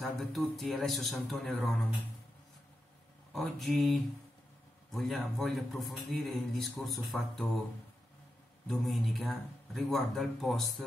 Salve a tutti, Alessio Santoni Agronomo. Oggi voglio, voglio approfondire il discorso fatto domenica riguardo al post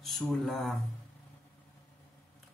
sulla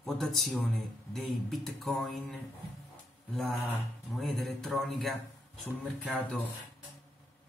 quotazione dei bitcoin, la moneta elettronica sul mercato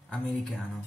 americano,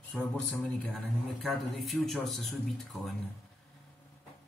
sulla borsa americana, nel mercato dei futures sui bitcoin.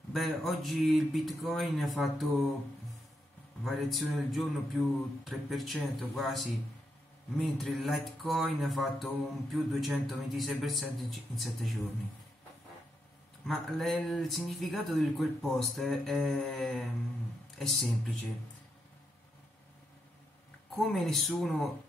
Beh, oggi il Bitcoin ha fatto variazione del giorno più 3% quasi, mentre il Litecoin ha fatto un più 226% in 7 giorni. Ma il significato di quel post è, è semplice. Come nessuno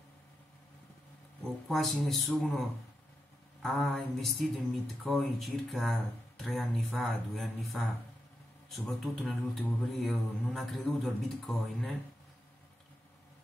o quasi nessuno ha investito in Bitcoin circa 3 anni fa, 2 anni fa, soprattutto nell'ultimo periodo, non ha creduto al Bitcoin,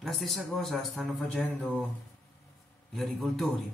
la stessa cosa stanno facendo gli agricoltori.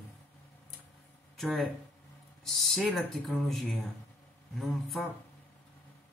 Cioè, se la tecnologia non fa,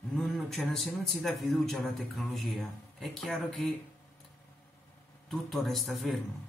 non, cioè se non si dà fiducia alla tecnologia, è chiaro che tutto resta fermo.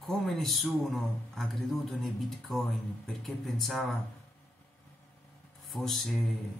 Come nessuno ha creduto nei bitcoin perché pensava fosse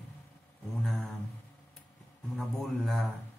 una, una bolla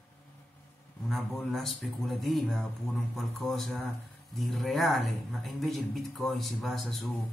una bolla speculativa oppure un qualcosa di irreale, ma invece il Bitcoin si basa su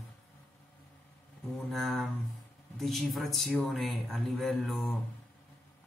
una decifrazione a livello,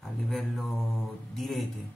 a livello di rete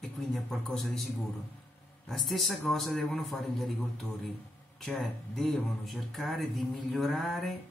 e quindi è qualcosa di sicuro. La stessa cosa devono fare gli agricoltori, cioè devono cercare di migliorare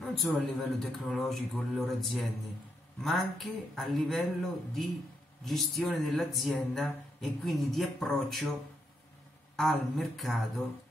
non solo a livello tecnologico le loro aziende, ma anche a livello di gestione dell'azienda e quindi di approccio al mercato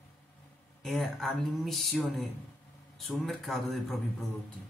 e all'immissione sul mercato dei propri prodotti.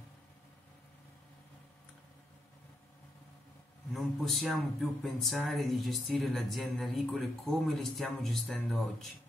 Non possiamo più pensare di gestire le aziende agricole come le stiamo gestendo oggi.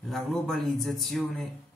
La globalizzazione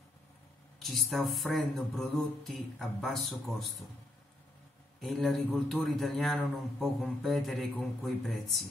ci sta offrendo prodotti a basso costo e l'agricoltore italiano non può competere con quei prezzi.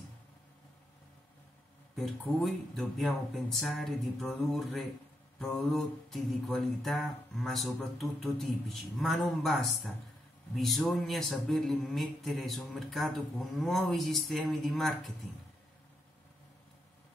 Per cui dobbiamo pensare di produrre prodotti di qualità ma soprattutto tipici, ma non basta, bisogna saperli mettere sul mercato con nuovi sistemi di marketing.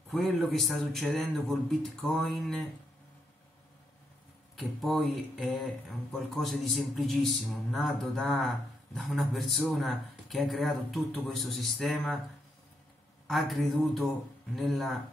Quello che sta succedendo col Bitcoin che poi è qualcosa di semplicissimo, nato da, da una persona che ha creato tutto questo sistema, ha creduto nella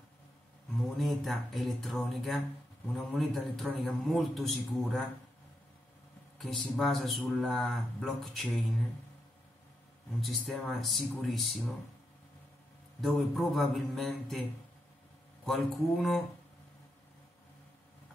moneta elettronica, una moneta elettronica molto sicura che si basa sulla blockchain, un sistema sicurissimo, dove probabilmente qualcuno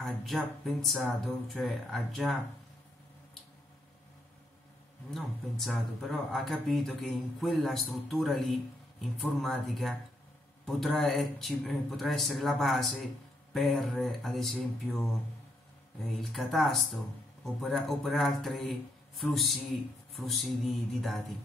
ha già pensato, cioè ha già non pensato, però ha capito che in quella struttura lì informatica potrà, ci, potrà essere la base per ad esempio eh, il catasto o per, o per altri flussi, flussi di, di dati.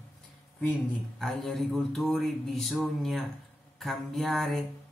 Quindi agli agricoltori bisogna cambiare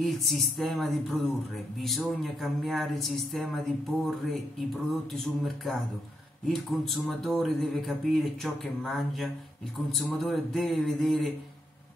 il sistema di produrre, bisogna cambiare il sistema di porre i prodotti sul mercato. Il consumatore deve capire ciò che mangia, il consumatore deve vedere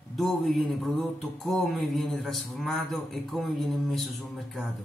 dove viene prodotto, come viene trasformato e come viene messo sul mercato.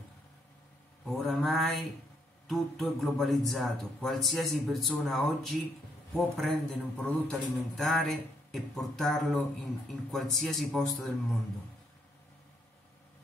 Oramai tutto è globalizzato, qualsiasi persona oggi può prendere un prodotto alimentare e portarlo in, in qualsiasi posto del mondo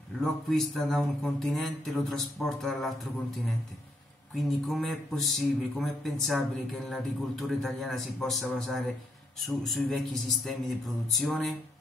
lo acquista da un continente e lo trasporta dall'altro continente. Quindi com'è possibile, com'è pensabile che l'agricoltura italiana si possa basare su, sui vecchi sistemi di produzione?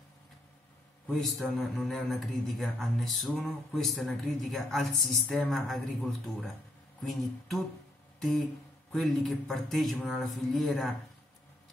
Questa non è una critica a nessuno, questa è una critica al sistema agricoltura. Quindi tutti quelli che partecipano alla filiera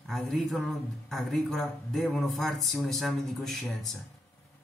agricola, agricola devono farsi un esame di coscienza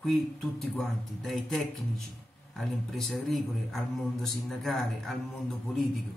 Qui tutti quanti, dai tecnici alle imprese agricole, al mondo sindacale, al mondo politico.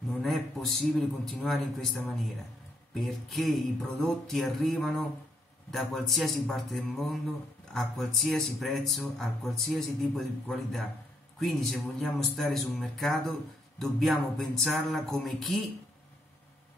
Non è possibile continuare in questa maniera perché i prodotti arrivano da qualsiasi parte del mondo, a qualsiasi prezzo, a qualsiasi tipo di qualità. Quindi se vogliamo stare sul mercato dobbiamo pensarla come chi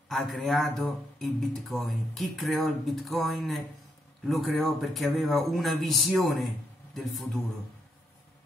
ha creato il Bitcoin. Chi creò il Bitcoin lo creò perché aveva una visione del futuro.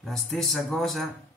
La stessa cosa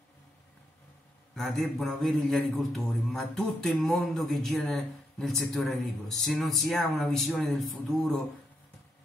la debbono avere gli agricoltori, ma tutto il mondo che gira nel settore agricolo. Se non si ha una visione del futuro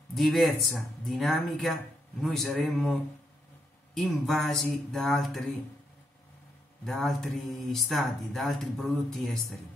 diversa, dinamica, noi saremmo invasi da altri, da altri stati, da altri prodotti esteri.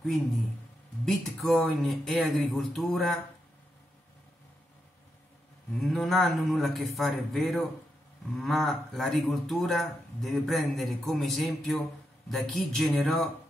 Quindi Bitcoin e agricoltura non hanno nulla a che fare, è vero, ma l'agricoltura deve prendere come esempio da chi generò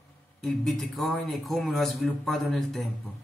il Bitcoin e come lo ha sviluppato nel tempo.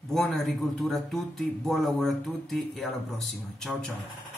Buona agricoltura a tutti, buon lavoro a tutti e alla prossima. Ciao ciao.